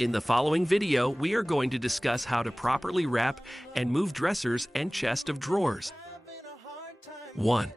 In the following video, we are going to discuss how to properly wrap and move dressers and chest of drawers. 1.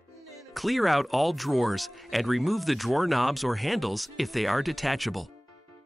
Clear out all drawers and remove the drawer knobs or handles if they are detachable.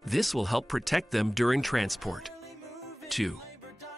This will help protect them during transport. 2.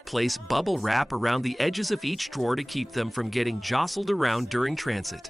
Place bubble wrap around the edges of each drawer to keep them from getting jostled around during transit.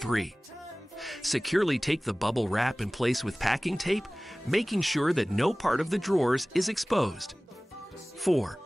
3. Securely take the bubble wrap in place with packing tape, making sure that no part of the drawers is exposed. 4.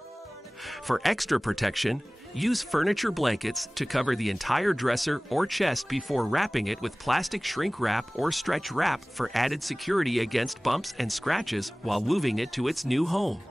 For extra protection, use furniture blankets to cover the entire dresser or chest before wrapping it with plastic shrink wrap or stretch wrap for added security against bumps and scratches while moving it to its new home.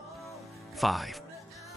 5.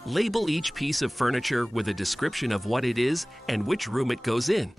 Label each piece of furniture with a description of what it is and which room it goes in.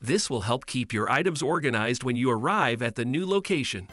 This will help keep your items organized when you arrive at the new location.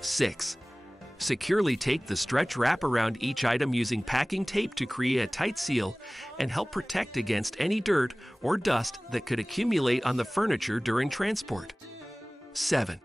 6. Securely take the stretch wrap around each item using packing tape to create a tight seal and help protect against any dirt or dust that could accumulate on the furniture during transport. 7.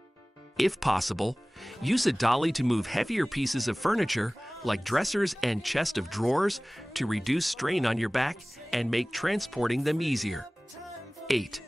If possible, use a dolly to move heavier pieces of furniture like dressers and chest of drawers to reduce strain on your back and make transporting them easier. 8.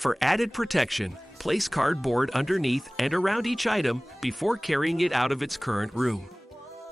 For added protection, place cardboard underneath and around each item before carrying it out of its current room.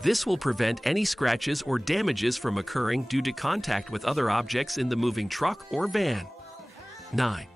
This will prevent any scratches or damages from occurring due to contact with other objects in the moving truck or van. 9.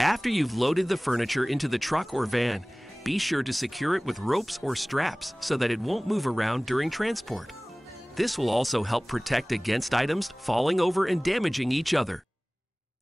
After you've loaded the furniture into the truck or van, be sure to secure it with ropes or straps so that it won't move around during transport. This will also help protect against items falling over and damaging each other.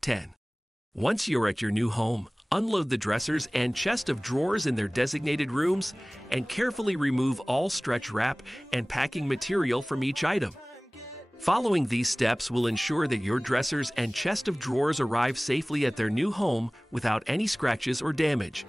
10. Once you're at your new home, unload the dressers and chest of drawers in their designated rooms and carefully remove all stretch wrap and packing material from each item. Following these steps will ensure that your dressers and chest of drawers arrive safely at their new home without any scratches or damage.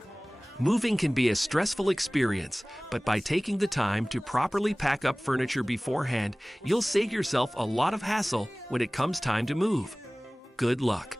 Moving can be a stressful experience, but by taking the time to properly pack up furniture beforehand, you'll save yourself a lot of hassle when it comes time to move. Good luck!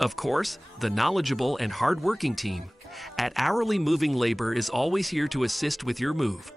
Of course, the knowledgeable and hardworking team at Hourly Moving Labor is always here to assist with your move.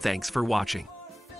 Thanks for watching.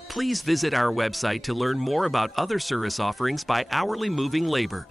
Please visit our website to learn more about other service offerings by Hourly Moving Labor.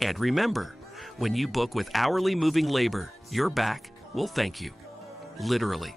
And remember, when you book with Hourly Moving Labor, your back will thank you. Literally.